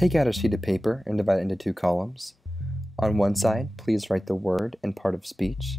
Take out a sheet of paper and divide it into two columns. On one side, please write the word and part of speech.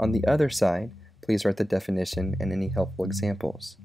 On the other side, please write the definition and any helpful examples.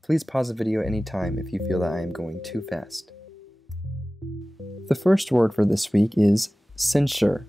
Please pause the video any time if you feel that I am going too fast. The first word for this week is censure.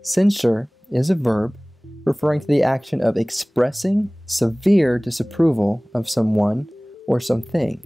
Censure is a verb referring to the action of expressing severe disapproval of someone or something.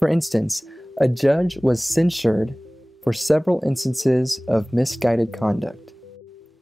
For instance, a judge was censured for several instances of misguided conduct.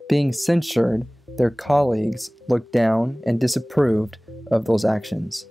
Being censured, their colleagues looked down and disapproved of those actions.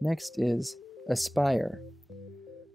Next is aspire.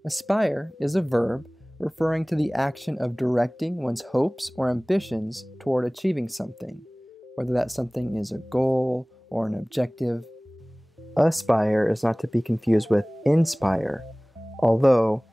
Aspire is a verb referring to the action of directing one's hopes or ambitions toward achieving something, whether that something is a goal or an objective. Aspire is not to be confused with inspire, although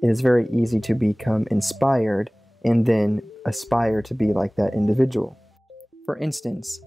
it is very easy to become inspired and then aspire to be like that individual. For instance,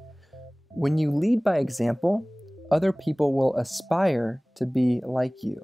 when you lead by example, other people will aspire to be like you.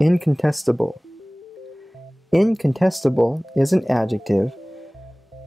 Incontestable. Incontestable is an adjective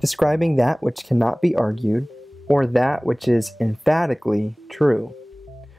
describing that which cannot be argued or that which is emphatically true.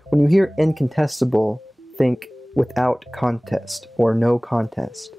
When you hear incontestable, think without contest or no contest.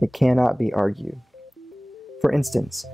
It cannot be argued. For instance,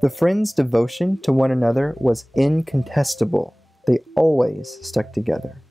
the friends' devotion to one another was incontestable. They always stuck together.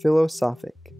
Philosophic.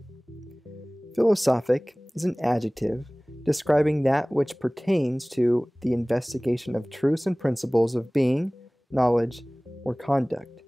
Philosophic is an adjective describing that which pertains to the investigation of truths and principles of being, knowledge, or conduct.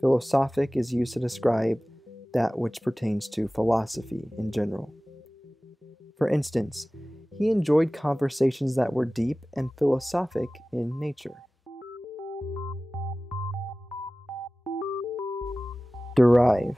Philosophic is used to describe that which pertains to philosophy in general. For instance, he enjoyed conversations that were deep and philosophic in nature. Derive.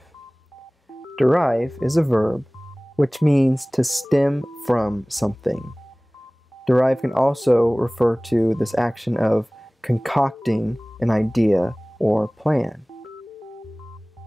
Derive is a verb which means to stem from something. Derive can also refer to this action of concocting an idea or plan.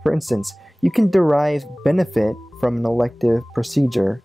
For instance, you can derive benefit from an elective procedure,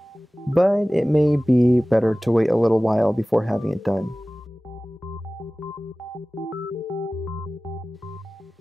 but it may be better to wait a little while before having it done.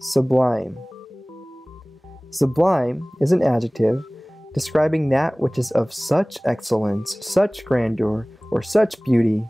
Sublime. Sublime is an adjective describing that which is of such excellence, such grandeur, or such beauty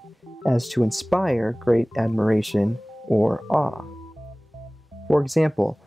as to inspire great admiration or awe. For example,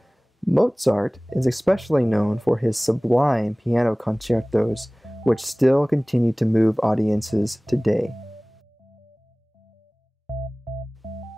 Mozart is especially known for his sublime piano concertos, which still continue to move audiences today.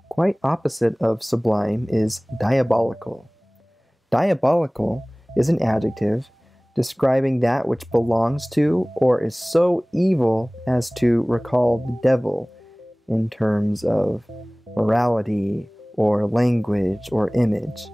Quite opposite of sublime is diabolical. Diabolical is an adjective describing that which belongs to or is so evil as to recall the devil in terms of morality or language or image.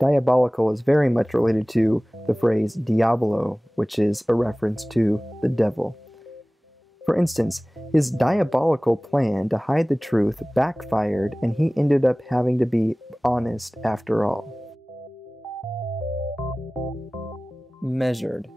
Diabolical is very much related to the phrase diabolo, which is a reference to the devil. For instance, his diabolical plan to hide the truth backfired and he ended up having to be honest after all. Measured.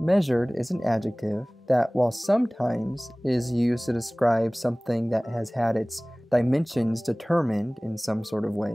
Measured is an adjective that, while sometimes is used to describe something that has had its dimensions determined in some sort of way,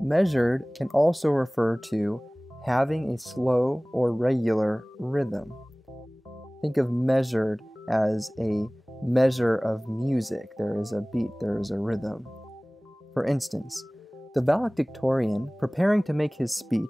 measured can also refer to having a slow or regular rhythm. Think of measured as a measure of music. There is a beat, there is a rhythm. For instance, the valedictorian, preparing to make his speech,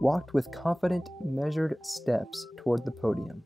walked with confident, measured steps toward the podium.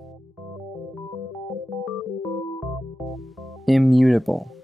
Immutable.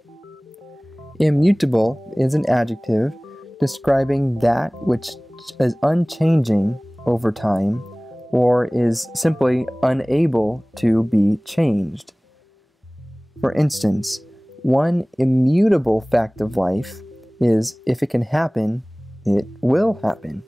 Immutable is an adjective describing that which is unchanging over time or is simply unable to be changed. For instance, one immutable fact of life is if it can happen, it will happen.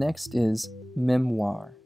Next is memoir.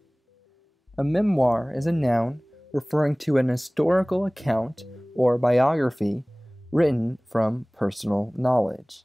A memoir is a noun referring to an historical account or biography written from personal knowledge.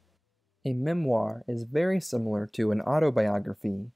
A memoir is very similar to an autobiography,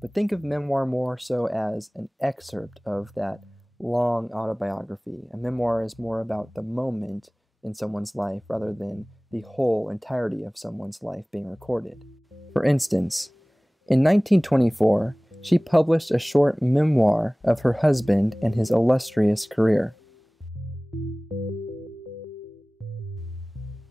but think of memoir more so as an excerpt of that long autobiography. A memoir is more about the moment in someone's life rather than the whole entirety of someone's life being recorded. For instance, in 1924, she published a short memoir of her husband and his illustrious career.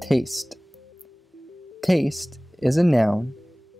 Taste. Taste is a noun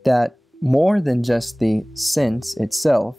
that, more than just the sense itself,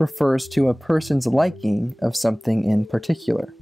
refers to a person's liking of something in particular.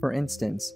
For instance,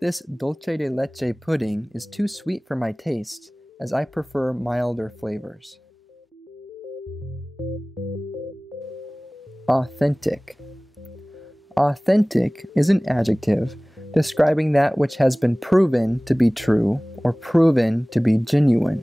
this dulce de leche pudding is too sweet for my taste, as I prefer milder flavors. Authentic. Authentic is an adjective describing that which has been proven to be true or proven to be genuine.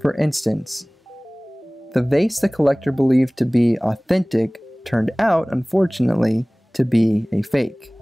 For instance, the vase the collector believed to be authentic turned out, unfortunately, to be a fake.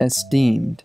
Esteemed.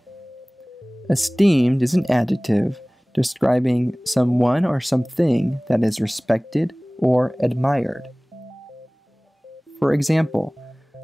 Esteemed is an adjective describing someone or something that is respected or admired. For example,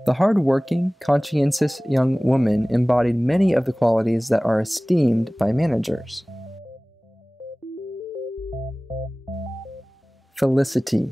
the hard-working, conscientious young woman embodied many of the qualities that are esteemed by managers. Felicity.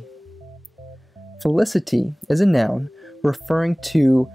Felicity is a noun referring to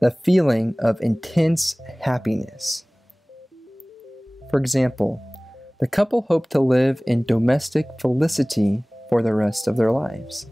the feeling of intense happiness. For example, the couple hope to live in domestic felicity for the rest of their lives.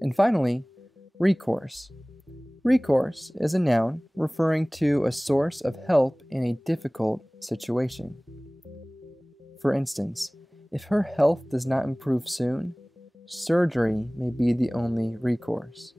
And finally, recourse. Recourse is a noun referring to a source of help in a difficult situation. For instance, if her health does not improve soon, surgery may be the only recourse.